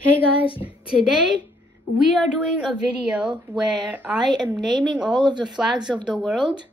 Hey guys, today we are doing a video where I am naming all of the flags of the world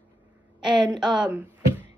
and um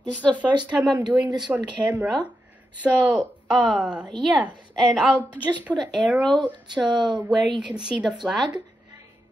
this is the first time I'm doing this on camera. So uh yeah, and I'll just put an arrow to where you can see the flag.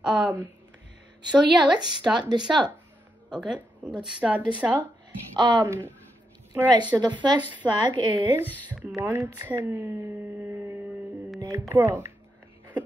Um so yeah, let's start this out. Okay, let's start this out. Um Alright, so the first flag is Montenegro,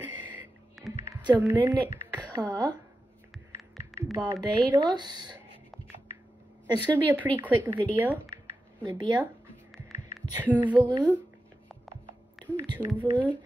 Dominica, Barbados. It's going to be a pretty quick video. Libya, Tuvalu, Tuvalu,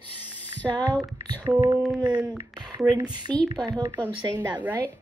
Sao Tome and Principe. I hope I'm saying that right.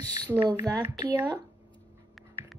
Slovakia.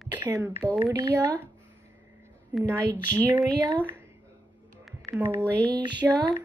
Cambodia, Nigeria, Malaysia,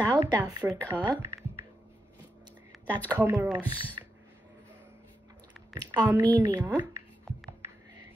South Africa, that's Comoros, Armenia,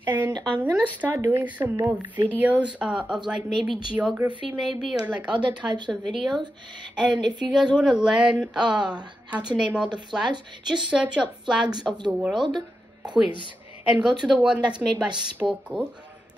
and I'm gonna start doing some more videos uh, of like maybe geography maybe or like other types of videos. And if you guys want to learn uh, how to name all the flags just search up flags of the world quiz and go to the one that's made by Sporcle.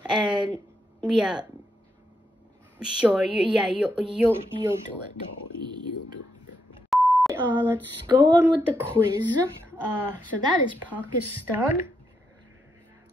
And yeah, sure, you, yeah, you, you'll, you'll do it. No, you'll do it. Uh, let's go on with the quiz. Uh, so that is Pakistan.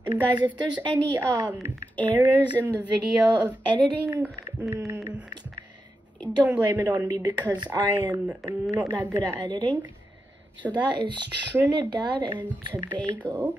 And guys, if there's any um, errors in the video of editing, um, don't blame it on me because I am not that good at editing. So that is Trinidad and Tobago.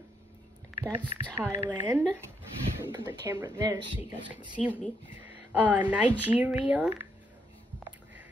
That's Thailand. Let me put the camera there so you guys can see me. Uh, Nigeria.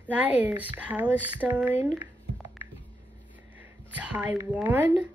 That is Palestine. Taiwan.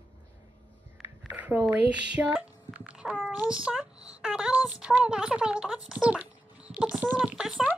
Croatia. Croatia. Uh, that is Puerto, no, that's not Puerto Rico, that's Cuba. Burkina Faso.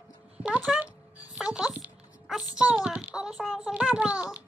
Malta. Cyprus. Australia. And this Zimbabwe.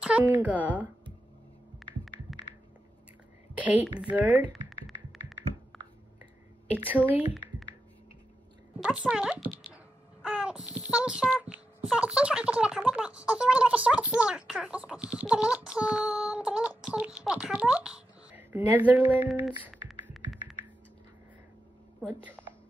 Tonga. Cape Verde, Italy, Botswana, um, Central, so it's Central African Republic, but if you want to do it for short, it's CAR, basically. Dominican, Dominican Republic. Netherlands, what?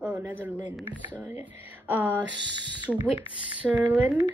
Oh, Netherlands, sorry. Uh, Switzerland,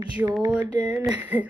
Jordan,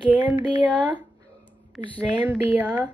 Gambia, Zambia,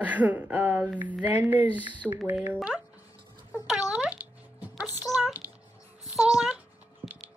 uh, Venezuela, Guyana, Austria, Syria,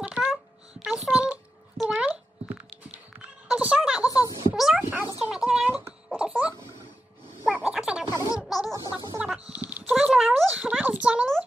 Nepal, Iceland, Iran. And to show that this is real, I'll just turn my thing around. You can see it. Well, it's upside down probably, maybe if you guys can see that. But so that's Malawi, that is Germany,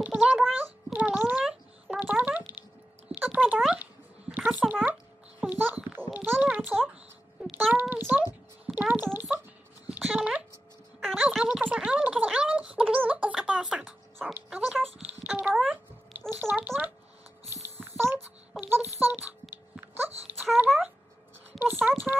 Uruguay, Romania, Moldova, Ecuador, Kosovo, Vanuatu, Belgium, Maldives, Panama. Uh, that is Ivory Coast, not Ireland, because in Ireland, the green is at the start. So, Ivory Coast, Angola, Ethiopia, Saint Vincent, okay, Togo, Lesotho,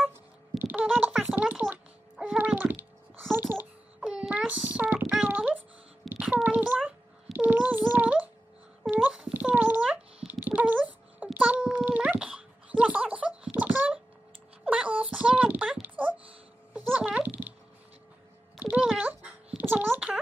and a little bit faster, North Korea, Rwanda, Haiti, Marshall Islands, Colombia, New Zealand, Lithuania, Belize, Denmark, USA obviously, Japan, that is Kiribati, Vietnam, Brunei, Jamaica,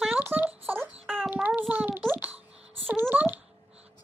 Vatican City, uh, Mozambique, Sweden,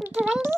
Burundi,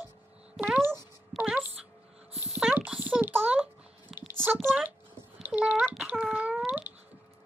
Mali, Laos, South Sudan, Czechia, Morocco,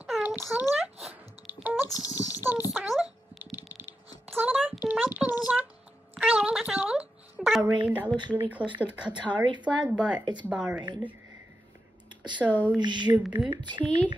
um, Kenya, Liechtenstein, Canada, Micronesia, Ireland, that's Ireland, Bahrain. That looks really close to the Qatari flag, but it's Bahrain. So Djibouti,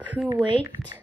Kuwait,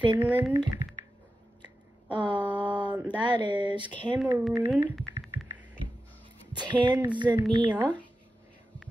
Finland. Um, that is Cameroon, Tanzania,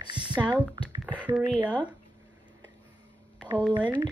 South Korea, Poland,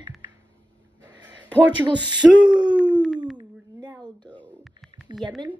Portugal, Sue, Ronaldo, Yemen.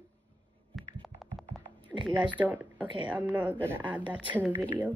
If you guys don't, okay, I'm not gonna add that to the video.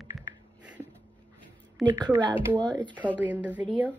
Nicaragua, it's probably in the video.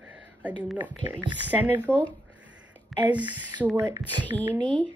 I do not care. Senegal, Eswatini,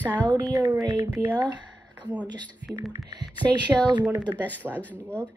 Saudi Arabia. Come on, just a few more. Seychelles, one of the best flags in the world.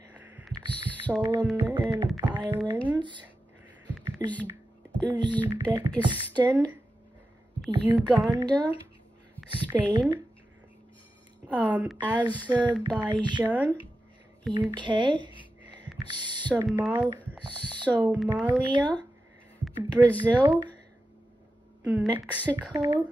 Solomon Islands. Uz- Uzbekistan. Uganda. Spain. Um, Azerbaijan. UK. Somal- Somalia. Brazil. Mexico.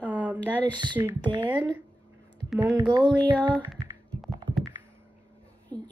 Um, that is Sudan, Mongolia,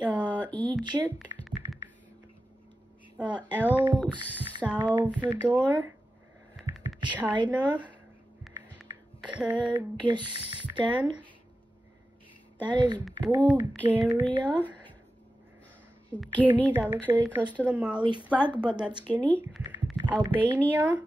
uh, Egypt, uh, El Salvador, China, Kyrgyzstan. That is Bulgaria. Guinea, that looks really close to the Mali flag, but that's Guinea. Albania,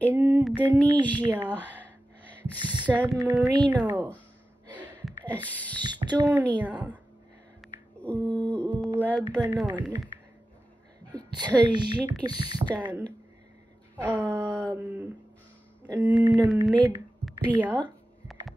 Indonesia, San Marino, Estonia, Lebanon, Tajikistan, um, Namibia,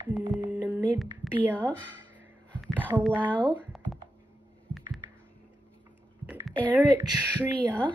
Namibia, Palau, Eritrea,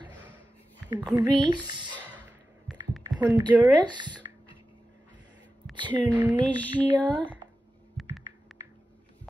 Greece, Honduras, Tunisia,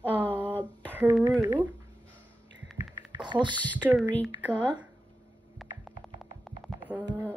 uh, Peru, Costa Rica, uh,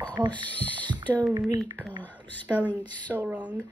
Costa Rica. Spelling so wrong.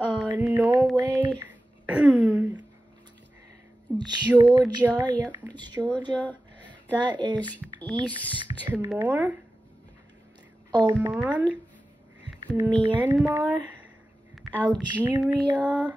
Uh, Norway, Georgia. Yep, it's Georgia. That is East Timor, Oman, Myanmar, Algeria,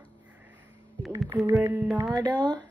Grenada,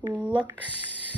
Luxembourg,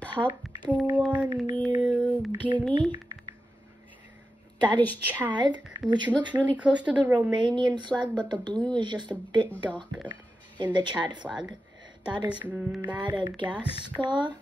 Papua New Guinea. That is Chad, which looks really close to the Romanian flag, but the blue is just a bit darker in the Chad flag. That is Madagascar.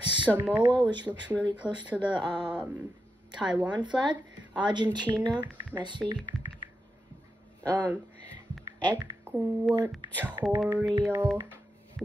Samoa, which looks really close to the um, Taiwan flag. Argentina, Messi. Um, Equatorial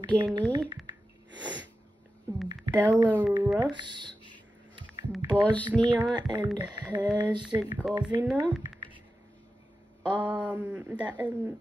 Guinea. Belarus. Bosnia and Herzegovina. Um, that um,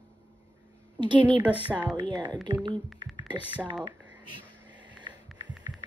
Guinea-Bissau, yeah, Guinea-Bissau.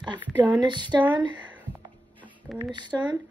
Afghanistan, Afghanistan,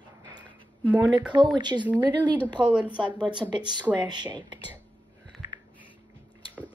Monaco, which is literally the Poland flag, but it's a bit square shaped.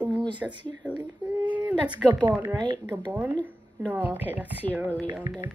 Ooh, is that Sierra Leone? That's Gabon, right? Gabon? No, okay, that's Sierra Leone then.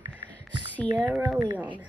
Sierra Leone.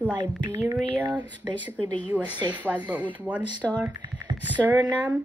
Liberia, it's basically the USA flag, but with one star. Suriname,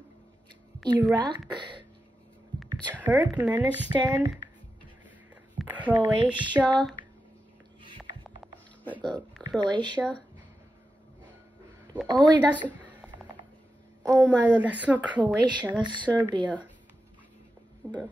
Iraq, Turkmenistan, Croatia. Let go. Croatia. Oh wait, that's. Oh my god, that's not Croatia. That's Serbia. Bro.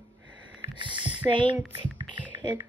Saint Kitts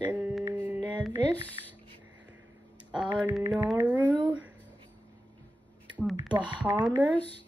and Nevis. Uh, Nauru. Bahamas.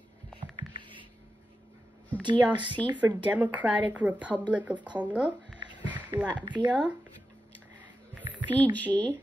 DRC for Democratic Republic of Congo. Latvia, Fiji,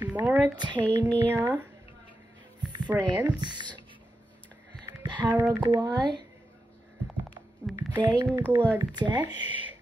Mauritania, France, Paraguay, Bangladesh,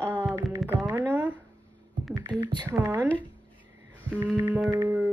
um, Ghana, Bhutan, Maur-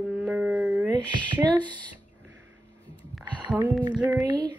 Mauritius, Hungary,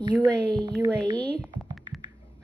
UA, UAE,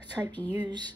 type use.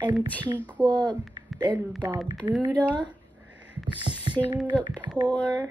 Antigua and Barbuda, Singapore,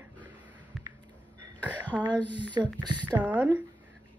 Kazakhstan,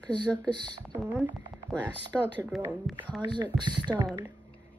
Kazakhstan. Well, I spelled it wrong. Kazakhstan.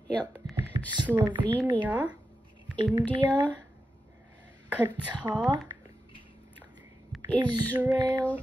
Yep. Slovenia, India, Qatar, Israel,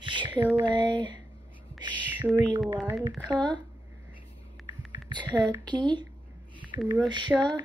Chile, Sri Lanka. Turkey, Russia,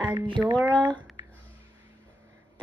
Andorra,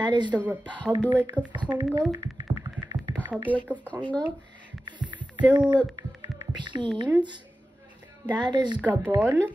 That is the Republic of Congo. Republic of Congo. Philippines. That is Gabon.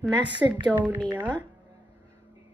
Macedonia.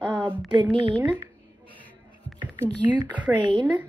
Uh, Benin. Ukraine.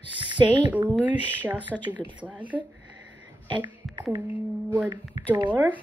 St. Lucia, such a good flag. Ecuador.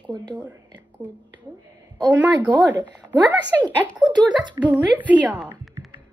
Ecuador. Ecuador. Oh my god. Why am I saying Ecuador? That's Bolivia.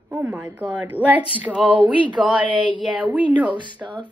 Oh my god. Let's go. We got it. Yeah, we know stuff.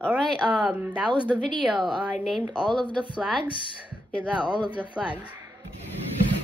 Alright, um, that was the video. I named all of the flags. Get that, all of the flags.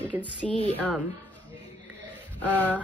You can see, um, uh,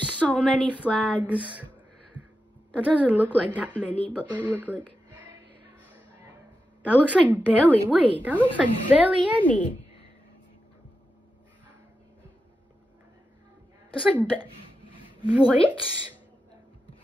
so many flags. That doesn't look like that many, but they look like that looks like barely. Wait, that looks like barely any. That's like, what?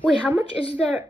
Wait, how much is there?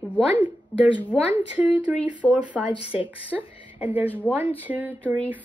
One, there's one, two, three, four, five, six. And there's one, two, three,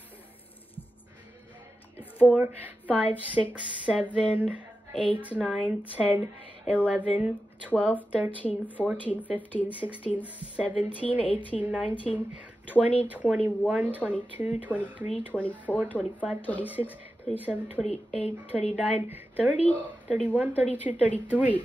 four, five, six, seven, eight, nine, ten, eleven, twelve, thirteen, fourteen, fifteen, sixteen, seventeen, eighteen, nineteen. 20, 21, 22, 23, 24, 25, 26, 27, 28, 29, 30, 31, 32, 33.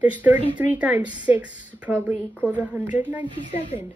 There's 33 times 6 probably equals 197.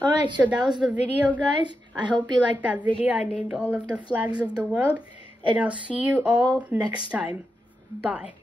Alright, so that was the video, guys. I hope you liked that video. I named all of the flags of the world. And I'll see you all next time. Bye.